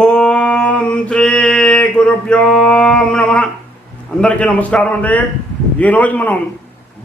ఓం శ్రీ గురుభ్యో నమ. అందరికీ నమస్కారం అండి. ఈరోజు మనం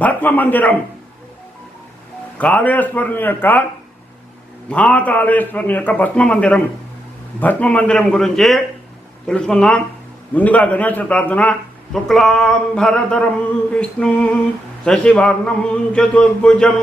భస్మ మందిరం కాళేశ్వరుని యొక్క మహాకాళేశ్వరుని యొక్క భస్మ మందిరం. భస్మ మందిరం గురించి తెలుసుకుందాం. ముందుగా గణేశ ప్రార్థన. శుక్లాంబరధరం విష్ణు శశివర్ణం చతుర్భుజం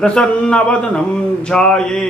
ప్రసన్నవదనం ఛాయే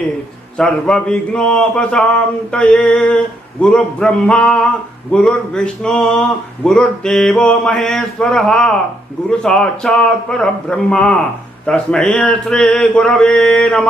సర్వవిఘ్నోపశాంతయే గురుబ్రహ్మా గురుర్విష్ణు గురుర్దేవో మహేశ్వర గురు సాక్షాత్ పరబ్రహ్మ తస్మై శ్రీ గురవే నమ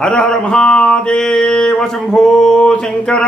హర హర మహాదేవ శంభో శంకర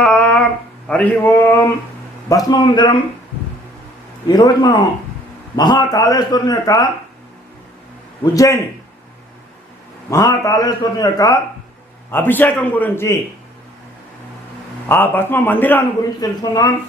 హరి ఓం భస్మందిరం ఈరోజు మనం మహాకాళేశ్వరుని యొక్క ఉజ్జయిని మహాకాళేశ్వరుని యొక్క అభిషేకం గురించి. ఆ భస్మ మందిరాన్ని గురించి తెలుసుకుందాం.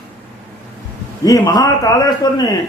ఈ మహాకాళేశ్వరుని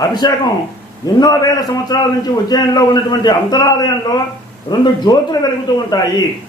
అభిషేకం ఎన్నో వేల సంవత్సరాల నుంచి ఉజ్జయినిలో ఉన్నటువంటి అంతరాలయంలో రెండు జ్యోతులు వెలుగుతూ ఉంటాయి.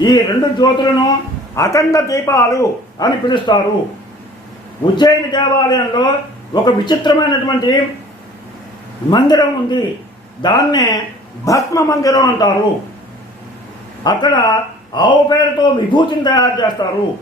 ఈ రెండు జ్యోతులను అఖండ దీపాలు అని పిలుస్తారు. ఉజ్జయిని దేవాలయంలో ఒక విచిత్రమైనటువంటి మందిరం ఉంది. దాన్నే భస్మ మందిరం అంటారు. అక్కడ ఆవు పేరుతో విభూతిని తయారు చేస్తారు.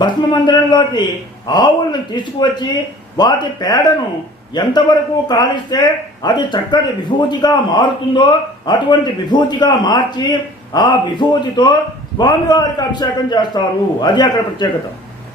భస్మ మందిరంలోకి ఆవులను తీసుకువచ్చి వాటి పేడను ఎంతవరకు కాలిస్తే అది చక్కటి విభూతిగా మారుతుందో అటువంటి విభూతిగా మార్చి ఆ విభూతితో స్వామివారికి అభిషేకం చేస్తారు. అది అక్కడ ప్రత్యేకత.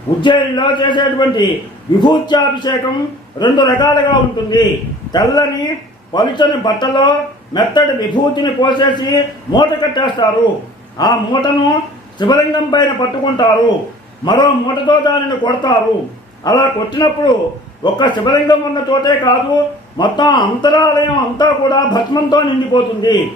ఉజ్జయినిలో చేసేటువంటి విభూత్యాభిషేకం రెండు రకాలుగా ఉంటుంది. తెల్లని పలుచని బట్టలో మెత్తటి విభూతిని పోసేసి మూట కట్టేస్తారు. ఆ మూటను శివలింగం పైన పట్టుకుంటారు. మరో మూటతో దానిని కొడతారు. అలా కొట్టినప్పుడు ఒక్క శివలింగం ఉన్న చోటే కాదు మొత్తం అంతరాలయం అంతా కూడా భస్మంతో నిండిపోతుంది.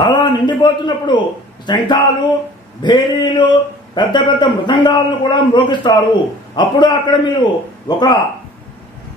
అలా నిండిపోతున్నప్పుడు శంఖాలు భేరీలు పెద్ద పెద్ద మృదంగాలను కూడా మ్రోగిస్తారు. అప్పుడు అక్కడ మీరు ఒక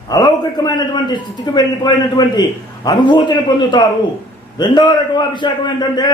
అలౌకికమైనటువంటి స్థితికి వెళ్ళిపోయినటువంటి అనుభూతిని పొందుతారు. రెండవ రకం అభిషేకం ఏంటంటే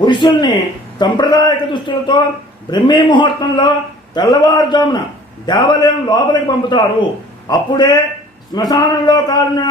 పురుషుల్ని సంప్రదాయక దుస్తులతో బ్రహ్మీ ముహూర్తంలో తెల్లవారుజామున దేవాలయం లోపలికి పంపుతారు. అప్పుడే శ్మశానంలో కాలిన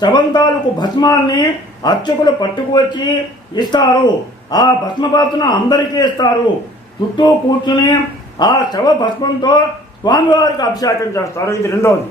శవంతాలకు భస్మాన్ని అర్చకులు పట్టుకువచ్చి ఇస్తారు. ఆ భస్మపాత్రను అందరికీ ఇస్తారు. చుట్టూ కూర్చుని ఆ శవ భస్మంతో స్వామివారికి అభిషేకం చేస్తారు. ఇది రెండవది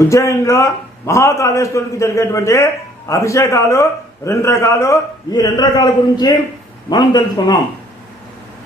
ఉజ్జయినిలో మహాకాళేశ్వరుడికి జరిగేటువంటి అభిషేకాలు రెండు రకాలు. ఈ రెండు రకాల గురించి మనం తెలుసుకున్నాం.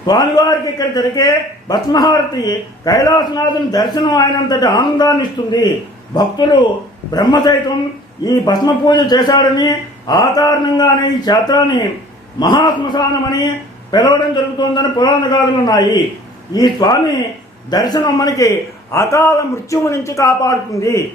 స్వామివారికి ఇక్కడ జరిగే భస్మహారతి కైలాసనాథుని దర్శనం అయినంతటి ఆనందాన్ని ఇస్తుంది. భక్తులు బ్రహ్మ సైతం ఈ భస్మ పూజ చేశాడని ఆధారణంగానే ఈ క్షేత్రాన్ని మహాశ్మశానమని పిలవడం జరుగుతోందని పురాణ గాథలు ఉన్నాయి. ఈ స్వామి దర్శనం మనకి అకాల మృత్యువు నుంచి కాపాడుతుంది.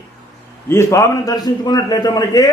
ఈ స్వామిని దర్శించుకున్నట్లయితే మనకి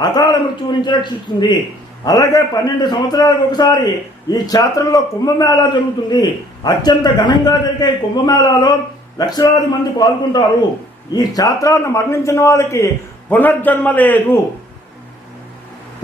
అకాల మృత్యువు నుంచి రక్షిస్తుంది. అలాగే పన్నెండు సంవత్సరాలకు ఒకసారి ఈ క్షేత్రంలో కుంభమేళా జరుగుతుంది. అత్యంత ఘనంగా జరిగే ఈ కుంభమేళాలో లక్షలాది మంది పాల్గొంటారు. ఈ క్షేత్రాన్ని మరణించిన వాళ్ళకి పునర్జన్మ లేదు.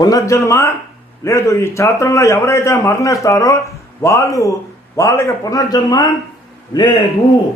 పునర్జన్మ లేదు. ఈ క్షేత్రంలో ఎవరైతే మరణిస్తారో వాళ్ళు వాళ్ళకి పునర్జన్మ లేదు.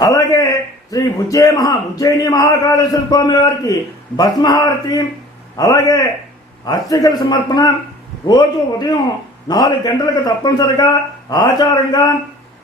అలాగే శ్రీ ఉజ్జయ మహా ఉజ్జయిని మహాకాళేశ్వర స్వామి వారికి భస్మహారతి అలాగే అస్థికల సమర్పణ. రోజు ఉదయం నాలుగు గంటలకు తప్పనిసరిగా ఆచారంగా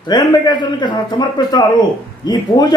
త్రయంబకేశ్వరునికి సమర్పిస్తారు. ఈ పూజ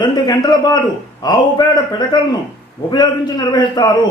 రెండు గంటల పాటు ఆవు పేడ పిడకలను ఉపయోగించి నిర్వహిస్తారు.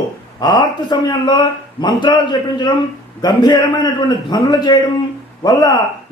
ఆర్తి సమయంలో మంత్రాలు చెప్పించడం గంభీరమైనటువంటి ధ్వనులు చేయడం వల్ల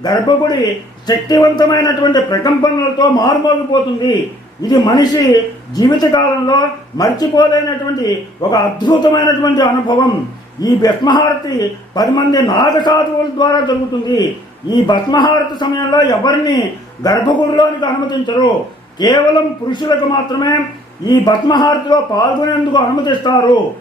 గర్భగుడి శక్తివంతమైనటువంటి ప్రకంపనలతో మారుమోగిపోతుంది. ఇది మనిషి జీవిత కాలంలో మర్చిపోలేనటువంటి ఒక అద్భుతమైనటువంటి అనుభవం. ఈ భస్మహారతి పది మంది నాగ సాధువుల ద్వారా జరుగుతుంది. ఈ భస్మహారతి సమయంలో ఎవరిని గర్భగుడిలోనికి అనుమతించరు. కేవలం పురుషులకు మాత్రమే ఈ భస్మహారతిలో పాల్గొనేందుకు అనుమతిస్తారు.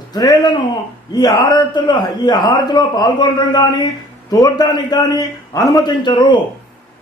స్త్రీలను ఈ హారతిలో ఈ హారతిలో పాల్గొనడం కానీ చూడడానికి కానీ అనుమతించరు.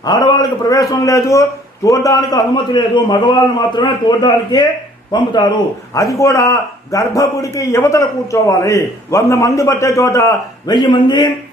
ఆడవాళ్ళకి ప్రవేశం లేదు. చూడడానికి అనుమతి లేదు. మగవాళ్ళని మాత్రమే చూడడానికి పంపుతారు. అది కూడా గర్భగుడికి యువతలు కూర్చోవాలి. వంద మంది పట్టే చోట వెయ్యి మంది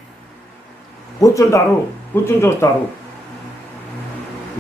కూర్చుంటారు కూర్చుని చూస్తారు.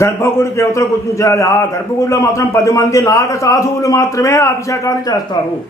గర్భగుడికి యువతలు కూర్చుని చేయాలి. ఆ గర్భగుడిలో మాత్రం పది మంది నాగ సాధువులు మాత్రమే అభిషేకాన్ని చేస్తారు.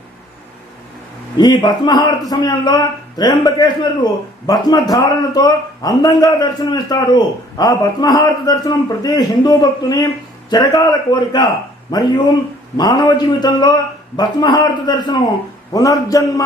ఈ భస్మహారతి సమయంలో త్రయంబకేశ్వరుడు భస్మధారణతో అందంగా దర్శనమిస్తాడు. ఆ భస్మహారతి దర్శనం ప్రతి హిందూ భక్తుని చిరకాల కోరిక. మరియు మానవ జీవితంలో భస్మహారతి దర్శనం పునర్జన్మ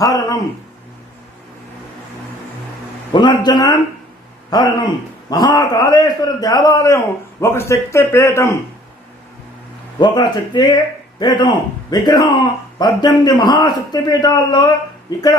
హరణం. పునర్జన హరణం. మహాకాళేశ్వర దేవాలయం ఒక శక్తి పీఠం. ఒక శక్తి పీఠం. విగ్రహం పద్దెనిమిది మహాశక్తి పీఠాల్లో ఇక్కడ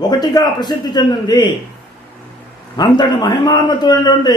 ఒకటిగా ప్రసిద్ధి చెందింది. అంతటి మహిమాన్వితమైనటువంటి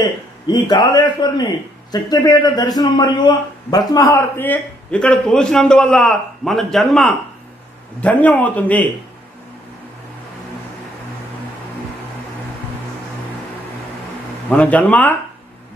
ఈ కాళేశ్వరిని శక్తిపీఠ దర్శనం మరియు భస్మహారతి ఇక్కడ చూసినందువల్ల మన జన్మ ధన్యం అవుతుంది మన జన్మ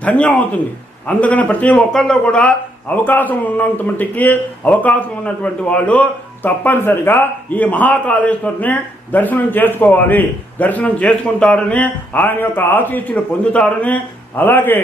ధన్యం అవుతుంది అందుకని ప్రతి ఒక్కళ్ళు కూడా అవకాశం ఉన్నంత మట్టికి అవకాశం ఉన్నటువంటి వాళ్ళు తప్పనిసరిగా ఈ మహాకాళేశ్వరుని దర్శనం చేసుకోవాలి. దర్శనం చేసుకుంటారని ఆయన యొక్క ఆశీస్సులు పొందుతారని అలాగే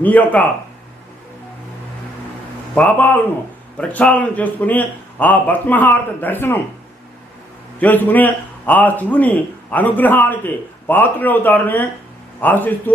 మీ యొక్క పాపాలను ప్రక్షాళన చేసుకుని ఆ భస్మహారత దర్శనం చేసుకుని ఆ శివుని అనుగ్రహానికి పాత్రులవుతారని ఆశిస్తూ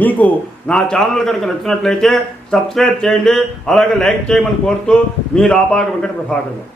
మీకు నా ఛానల్ కనుక నచ్చినట్లయితే సబ్స్క్రైబ్ చేయండి అలాగే లైక్ చేయమని కోరుతూ మీ ఆపాక వెంకట ప్రభాకర్ గారు.